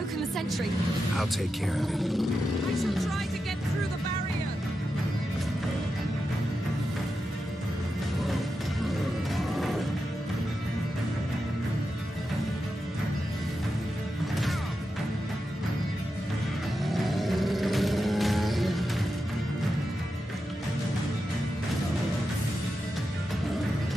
woken the sentry. I'll take care of it. I shall try to get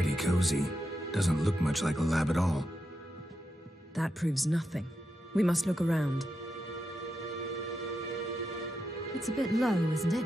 Pretty cozy. Doesn't look much like a lab at all. That proves nothing. We must look around. It's a bit low, isn't it?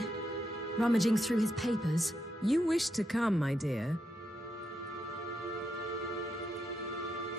Rummaging through his papers. You wish to come, my dear.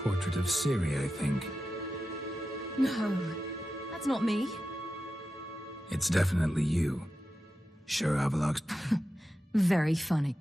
Portrait of Ciri, I think. No, that's not me. It's definitely you. Sure, Avallac'h's... Very funny.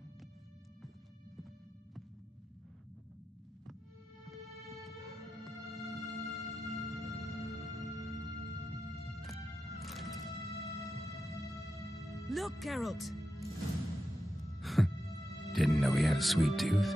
Look, Geralt! Didn't know he had a sweet tooth.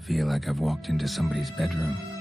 Feel like I've walked into somebody's bedroom.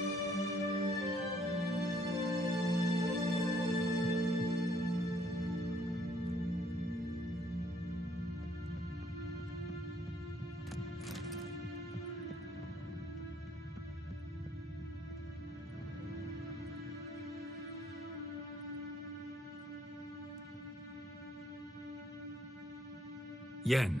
Yen.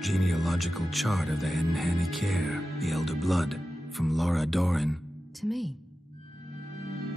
Genealogical chart of the Hen Ichaer, the Elder Blood, from Lara Dorren. To me.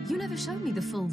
You never showed me the full.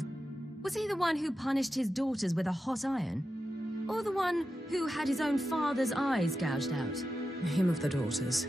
Was he the one who punished his daughters with a hot iron? Or the one who had his own father's eyes gouged out? Him of the daughters.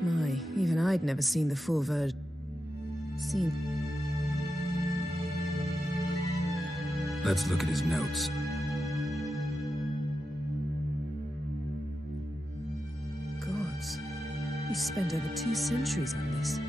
My, even I'd never seen the full ver... Seen... Let's look at his notes. Gods. He spent over two centuries on this.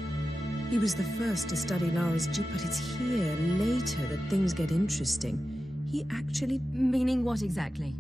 He was the first to study Lara's G, but it's here, later, that things get interesting. He actually... Meaning what exactly?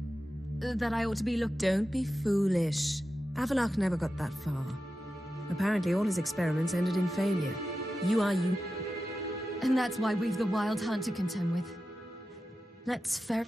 Uh, that I ought to be looked. Don't be foolish. Avallac'h never got that far. Apparently all his experiments ended in failure. You are you... And that's why we've the Wild Hunt to contend with. Let's fer...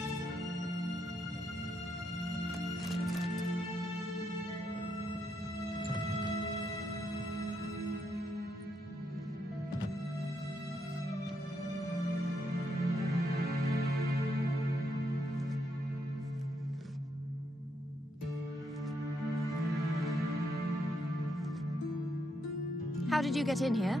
How did you get in here?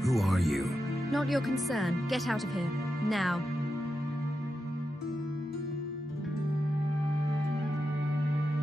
Who are you? Not your concern. Get out of here. Now.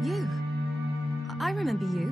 You. I remember you.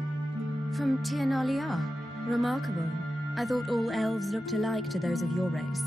From Tir ná Lia. Remarkable. I thought all elves looked alike to those of your race.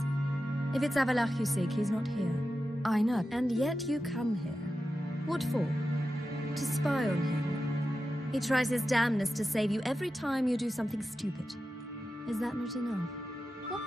If it's Avallac'h you seek, he's not here. I know. And yet you come here. What for? To spy on him. He tries his damnedest to save you every time you do something stupid. Is that not enough?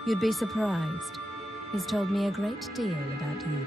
You'd be surprised. He's told me a great deal about you.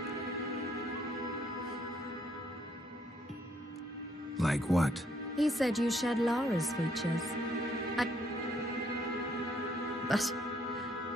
Like what? He said you shared Lara's features. I... But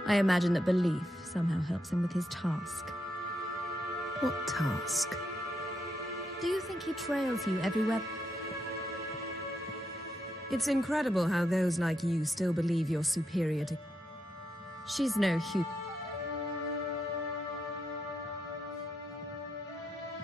I imagine that belief somehow helps him with his task. What task? Do you think he trails you everywhere? It's incredible how those like you still believe you're superior to. She's no Hugh.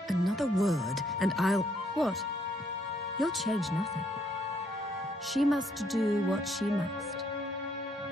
Another word, and I'll. What? You'll change nothing. She must do what she must.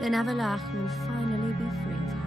Then Avallac'h will finally be free of her.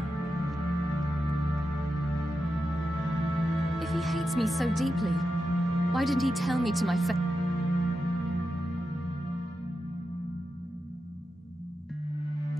If he hates me so deeply, why didn't he tell me to my face?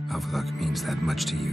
Avallac'h means that much to you.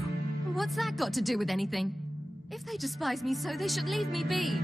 What's that got to do with anything? If they despise me so, they should leave me be.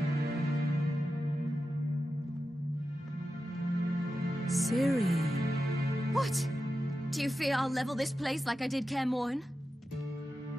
Ciri. What? Do you fear I'll level this place like I did Kaer Morhen?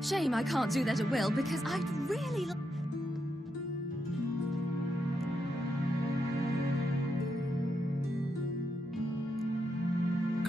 Shame I can't do that at will, because I'd really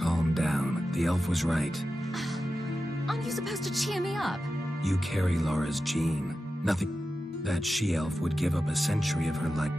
Calm down. The elf was right. Aren't you supposed to cheer me up? You carry Lara's gene. Nothing that she-elf would give up a century of her life.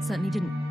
Certainly didn't.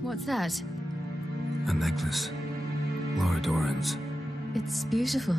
What's that? A necklace. Lara Dorren's. It's beautiful.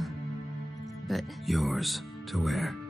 But Yours to wear.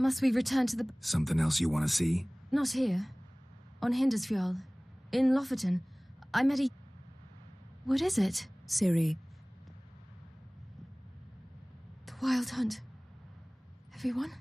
Must we return to the... Something else you want to see? Not here. On Hindarsfjall. In Lofoten. I met a... What is it? Ciri. The Wild Hunt. Everyone?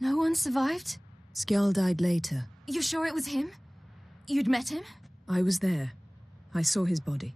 No one survived? Skjall died later. You sure it was him? You'd met him? I was there. I saw his body.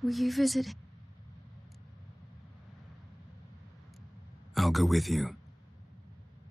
Will you visit... I'll go with you.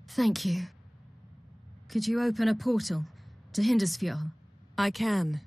Thank you. Could you open a portal to Hindarsfjall? I can.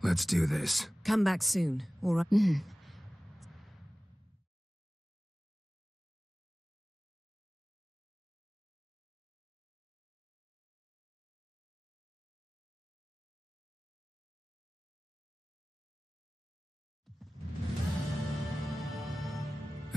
Let's do this. Come back soon, all right? Mm.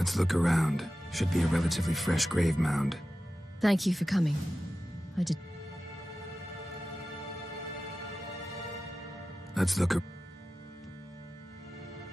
Let's look around. Should be a relatively fresh grave mound. Thank you for coming. I did... Let's look ar-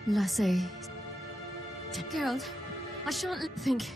Lasse... Geralt, I shan't think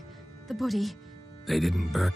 the body They didn't burn.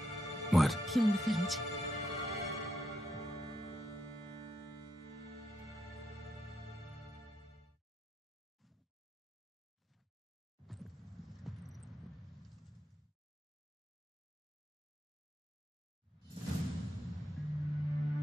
What? in the village.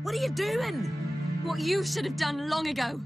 What are you doing? What you should have done long ago.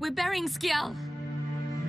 We're burying Skjall.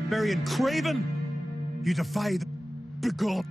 Burying Craven? You defy the begone.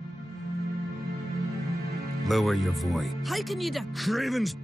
Lower your voice. How can you do? Craven's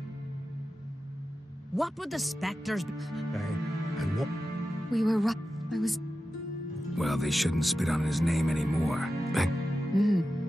What would the specters be? Uh, and what? We were right. I was. Well, they shouldn't spit on his name anymore. Back. Mm.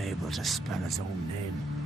Unable to spell his own name.